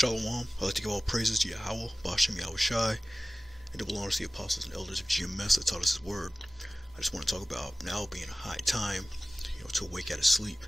Shalom. I'd like to give all praises to Yahweh, Bashem Yahawashi, and double honors to the apostles and elders of GMS that taught us his word. I just want to talk about now being a high time, you know, to awake out of sleep.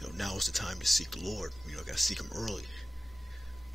You know, now is the time to seek the Lord. You know, gotta seek him early.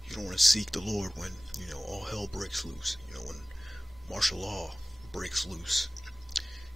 You don't want to seek the Lord when, you know, all hell breaks loose. You know, when martial law breaks loose.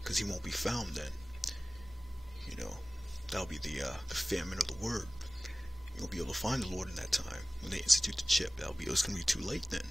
Because he won't be found then. You know, that'll be the uh, the famine of the word. You won't be able to find the Lord in that time. When they institute the chip, that'll be it's gonna be too late then.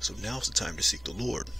So now's the time to seek the Lord.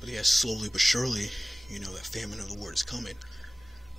But yeah, slowly but surely, you know, that famine of the word is coming.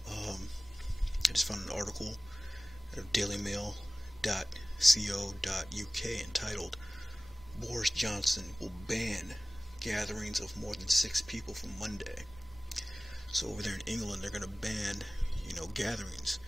Um, I just found an article of dailymail.co.uk entitled Boris Johnson will ban gatherings of more than six people from Monday. So over there in England, they're going to you know, gatherings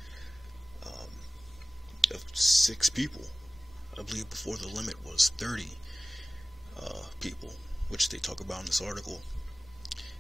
um, of six people. I believe before the limit was 30 uh, people, which they talk about in this article.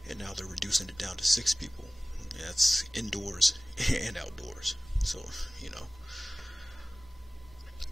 And now they're reducing it down to six people. That's indoors and outdoors. So, you know.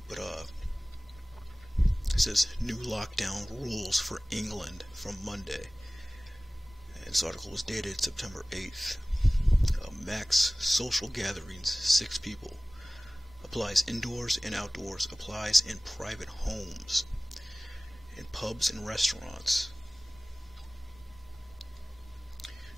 But, uh, it says new lockdown rules for England from Monday. And this article was dated September 8th. Max social gatherings, six people. Applies indoors and outdoors. Applies in private homes. In pubs and restaurants.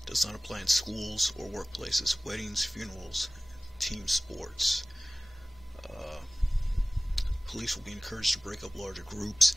Does not apply in schools or workplaces, weddings, funerals, team sports. Uh, police will be encouraged to break up larger groups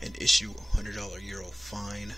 and issue a $100 euro fine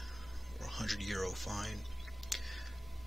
or 100 euro fine,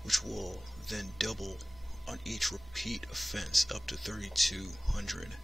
which will then double on each repeat offense up to 3,200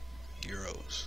euros.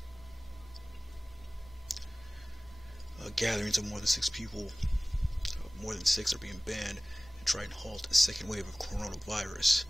Uh, gatherings of more than six people, uh, more than six, are being banned and try and halt a second wave of coronavirus.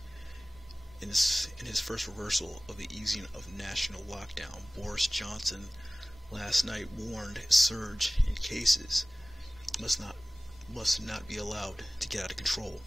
In his, in his first reversal of the easing of national lockdown, Boris Johnson last night warned a surge in cases must not must not be allowed to get out of control.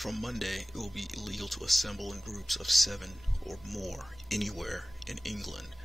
From Monday, it will be illegal to assemble in groups of seven or more anywhere in England,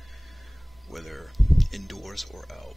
whether indoors or out.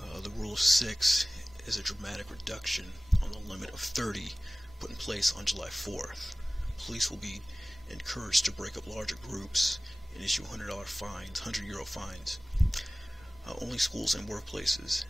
Uh, the Rule of Six is a dramatic reduction on the limit of 30 put in place on July 4th. Police will be encouraged to break up larger groups and issue $100 fines, 100 euro fines. Uh, only schools and workplaces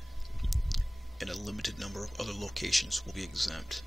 and a limited number of other locations will be exempt.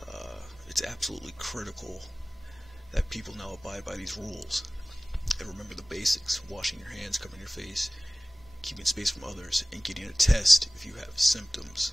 Uh, it's absolutely critical that people now abide by these rules and remember the basics washing your hands, covering your face, keeping space from others, and getting a test if you have symptoms.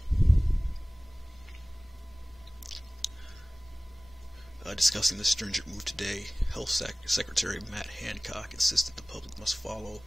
Uh, discussing the stringent move today, Health Sec- Secretary Matt Hancock insisted the public must follow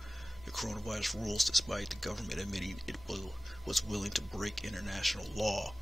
the coronavirus rules despite the government admitting it will, was willing to break international law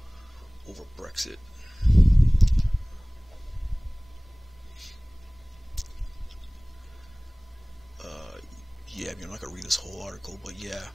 over Brexit. Uh, yeah, I mean, I'm not going to read this whole article, but yeah.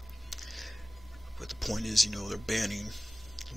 But the point is, you know, they're banning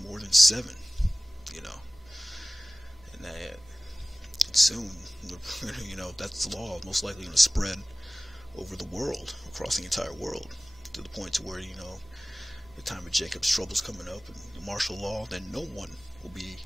more than seven, you know. And that soon, you know, that's the law, most likely going to spread over the world, across the entire world, to the point to where, you know, the time of Jacob's trouble's coming up and the martial law, then no one will be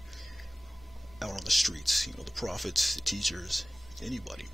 out on the streets. You know, the prophets, the teachers, anybody.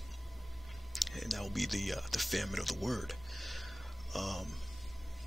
And that will be the uh, the famine of the word. Um,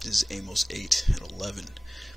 this is Amos 8 and 11.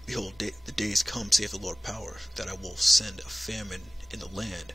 Behold, day, the days come, saith the Lord power, that I will send a famine in the land,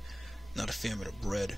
not a famine of bread,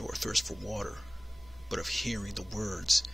nor a thirst for water, but of hearing the words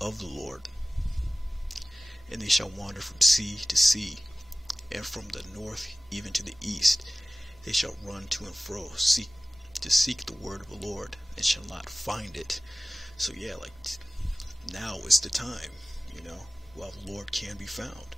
of the Lord. And they shall wander from sea to sea, and from the north even to the east. They shall run to and fro, seek to seek the word of the Lord, and shall not find it. So yeah, like now is the time, you know, while the Lord can be found.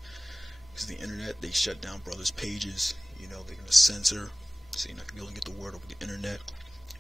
Because the internet, they shut down brothers' pages. You know, they're gonna censor, so you're not gonna be able to get the word over the internet.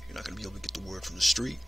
You're not gonna be able to get the word from the street.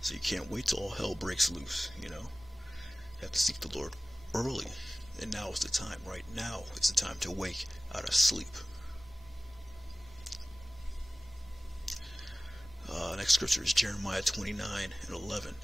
So you can't wait till all hell breaks loose, you know. You have to seek the Lord early. And now is the time. Right now is the time to wake out of sleep. Uh, next scripture is Jeremiah 29 and 11.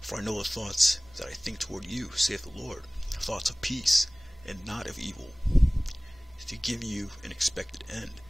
For I know the thoughts that I think toward you, saith the Lord, thoughts of peace and not of evil, to give you an expected end.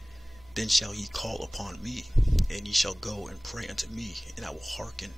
Then shall ye call upon me, and ye shall go and pray unto me, and I will hearken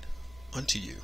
unto you.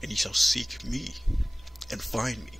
And ye shall seek me, and find me.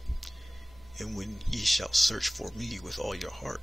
And when ye shall search for me with all your heart,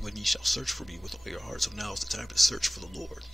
when ye shall search for me with all your heart. So now is the time to search for the Lord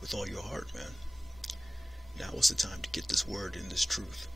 with all your heart, man. Now is the time to get this word and this truth.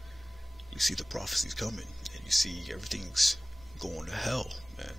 You see the prophecies coming, and you see everything's going to hell, man.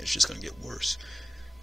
It's just going to get worse.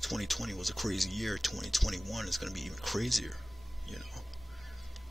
2020 was a crazy year. 2021 is going to be even crazier, you know.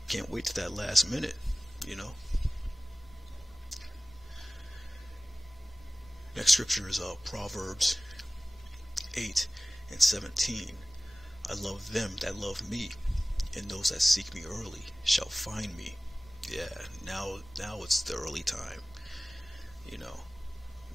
Can't wait to that last minute, you know. Next scripture is uh, Proverbs 8 and 17. I love them that love me, and those that seek me early shall find me. Yeah, now now it's the early time. You know,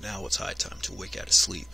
now it's high time to wake out of sleep.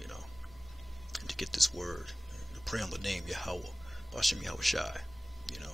You know, and to get this word, to pray on the name Yahweh, Bashem Yahawashi. You know.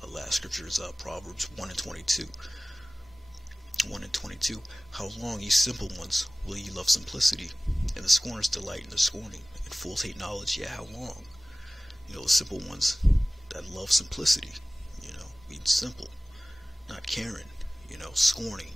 The last scripture is uh, Proverbs 1 and 22. 1 and 22. How long, ye simple ones, will ye love simplicity? And the scorners delight in the scorning, and fools hate knowledge. Yet how long? You know, the simple ones that love simplicity, you know, being simple, not caring, you know, scorning,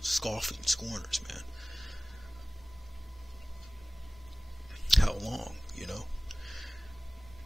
scoffing, scorners, man. How long, you know?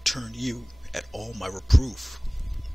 Turn you at all my reproof.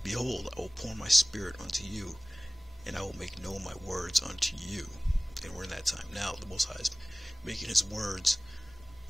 Behold, I will pour my spirit unto you and I will make known my words unto you. And we're in that time now. The Most High is making his words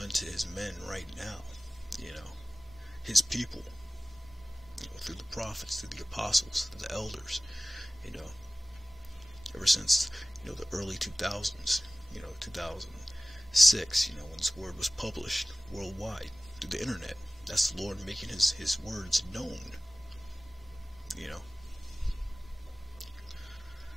unto his men right now. You know, his people. You know, through the prophets, through the apostles, through the elders. You know, ever since you know the early 2000s. You know, 2006. You know, when his word was published worldwide through the internet. That's the Lord making his his words known. You know.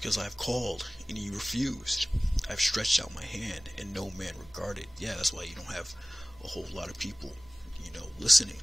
Because I have called and you refused. I've stretched out my hand and no man regarded. Yeah, that's why you don't have a whole lot of people, you know, listening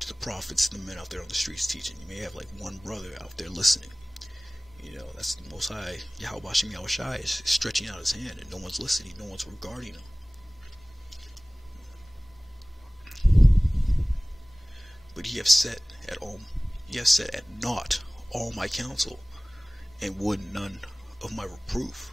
to the prophets and the men out there on the streets teaching. You may have like one brother out there listening. You know, that's the most high Yahweh Bashem Yahweh Shai is stretching out his hand and no one's listening, no one's regarding him. But he have set at all ye have set at naught all my counsel and would none of my reproof.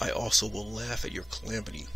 I also will laugh at your calamity.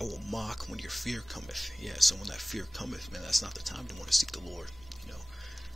I will mock when your fear cometh. Yeah, so when that fear cometh, man, that's not the time to want to seek the Lord. You know,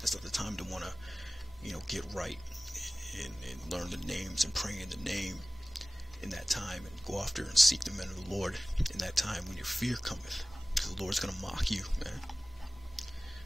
that's not the time to want to, you know, get right and, and learn the names and pray in the name in that time and go after and seek the men of the Lord in that time when your fear cometh. Because the Lord's going to mock you, man.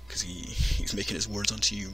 Because he, he's making his words unto you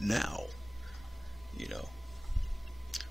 now. You know,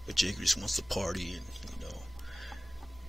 but Jacob just wants to party and you know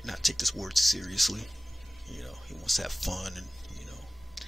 not take this word seriously. You know, he wants to have fun and you know.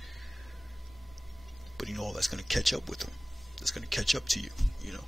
But you know that's going to catch up with him. That's going to catch up to you. You know.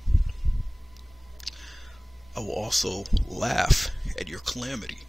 I will also laugh at your calamity.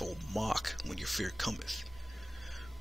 I will mock when your fear cometh.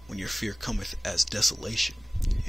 When your fear cometh as desolation,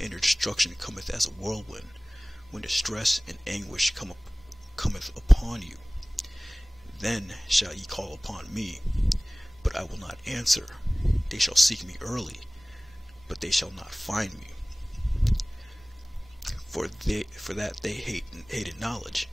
and your destruction cometh as a whirlwind, when distress and anguish come up, cometh upon you, then shall ye call upon me, but I will not answer. They shall seek me early, but they shall not find me. For they for that they hate hated knowledge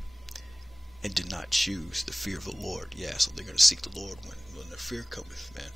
and did not choose the fear of the Lord. Yeah, so they're gonna seek the Lord when, when their fear cometh, man.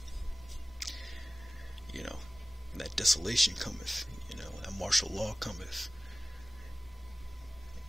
You know, that desolation cometh, you know, that martial law cometh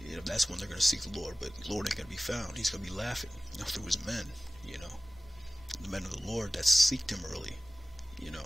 you know, that's when they're going to seek the Lord. But the Lord ain't going to be found. He's going to be laughing you know, through his men, you know, the men of the Lord that seeked him early, you know.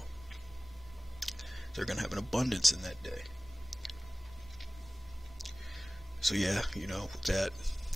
They're going to have an abundance in that day. So yeah, you know, with that,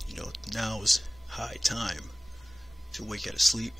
you know, now is high time to wake out of sleep.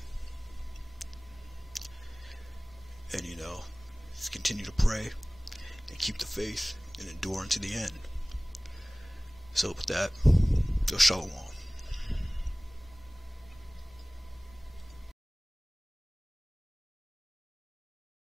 And, you know, continue to pray and keep the faith and endure unto the end. So with that, yo shalom.